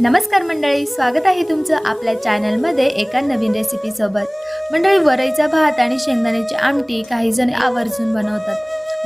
नमस्कार मंडळी स्वागत आहे तुमचं आपल्या चॅनलमध्ये एका नवीन रेसिपीसोबत मंडळी वरईचा भात आणि शेंगदाण्याची आमटी काही जण आवर्जून बनवतात.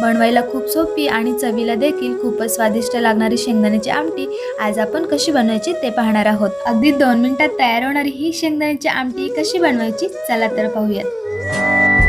बनवायला खूप सोपी आणि चवीला देखील खूपच स्वादिष्ट लागणारी शेंगदाण्याची आमटी आज आपण कशी बनवायची ते पाहणार आहोत. अगदी दोन मिनिटात तयार होणारी ही शेंगदाण्याची आमटी कशी बनवायची चला तर पाहूयात.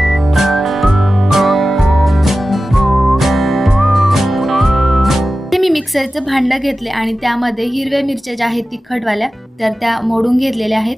मिक्सरचं भांडं घेतले आणि त्यामध्ये हिरव्या मिरच्या ज्या आहेत तिखटवाल्या तर त्या मोडून घेतलेल्या आहेत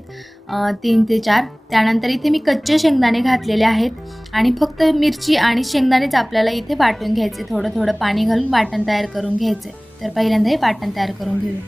तीन ते चार. त्यानंतर इथे मी कच्चे शेंगदाणे घातलेले आहेत आणि फक्त मिरची आणि शेंगदाणेच आपल्याला इथे वाटून घ्यायचे. थोडं थोडं पाणी घालून वाटण तयार करून घ्यायचे. तर पहिल्यांदा हे वाटण तयार करून घेऊया.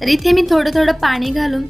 तर इथे मी थोडं थोडं पाणी घालून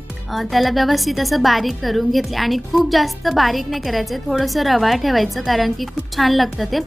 त्याला व्यवस्थित असं बारीक करून घेतले. आणि खूप जास्त बारीक नाही करायचं थोडंसं रवाळ ठेवायचं कारण की खूप छान लागतं ते.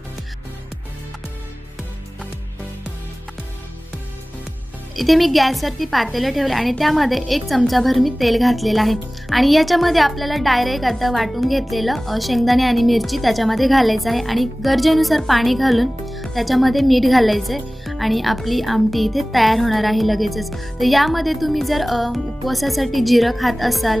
इथे मी गॅसवरती पातेलं ठेवले आणि त्यामध्ये एक चमचाभर मी तेल घातलेलं आहे. आणि याच्यामध्ये आपल्याला डायरेक्ट आता वाटून घेतलेलं शेंगदाणे आणि मिरची त्याच्यामध्ये घालायचं आहे. आणि गरजेनुसार पाणी घालून त्याच्यामध्ये मीठ घालायचं आहे आणि आपली आमटी इथे तयार होणार आहे लगेचच. तर यामध्ये तुम्ही जर उपवासासाठी जिरं खात असाल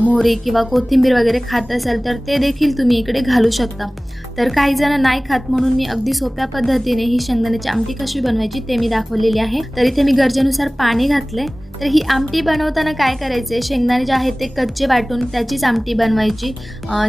मोहरी किंवा कोथिंबीर वगैरे खात असाल तर ते देखील तुम्ही इकडे घालू शकता. तर काही जण नाही खात म्हणून मी अगदी सोप्या पद्धतीने ही शेंगदाण्याची आमटी कशी बनवायची ते मी दाखवलेली आहे. तर इथे मी गरजेनुसार पाणी घातले तर ही आमटी बनवताना काय करायचे? शेंगदाणे जे आहेत ते कच्चे वाटून त्याचीच आमटी बनवायची.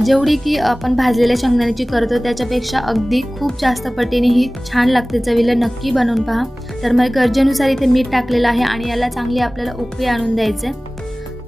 जेवढी की आपण भाजलेल्या शेंगदाण्याची करतो त्याच्यापेक्षा अगदी खूप जास्त पटीने ही छान लागते चवीला. नक्की बनवून पहा. तर मग गरजेनुसार इथे मीठ टाकलेलं आहे आणि याला चांगली आपल्याला उकळी आणून द्यायचे.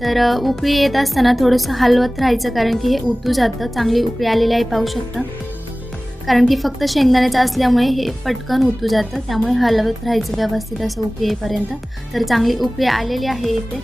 तर उकळी येत असताना थोडंसं हलवत राहायचं कारण की हे उतू जातं. चांगली उकळी आलेली आहे पाहू शकता. कारण की फक्त शेंगदाण्याचं असल्यामुळे हे पटकन उतू जातं त्यामुळे हलवत राहायचं व्यवस्थित असं उकळी येईपर्यंत तर चांगली उकळी आलेली आहे इथे.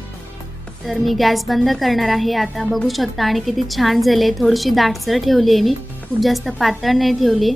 तर मी गॅस बंद करणार आहे. आता बघू शकता आणि किती छान झाले. थोडीशी दाटसर ठेवली आहे मी. खूप जास्त पातळ नाही ठेवली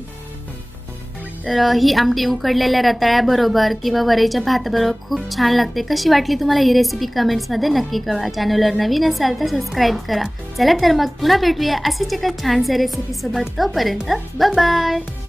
तर ही आमटी उकडलेल्या रताळ्याबरोबर किंवा वरेच्या भाताबरोबर खूप छान लागते. कशी वाटली तुम्हाला ही रेसिपी कमेंट्समध्ये नक्की कळवा. चॅनलवर नवीन असाल तर सबस्क्राईब करा. चला तर मग पुन्हा भेटूया असेच एका छानशा रेसिपीसोबत तोपर्यंत बाय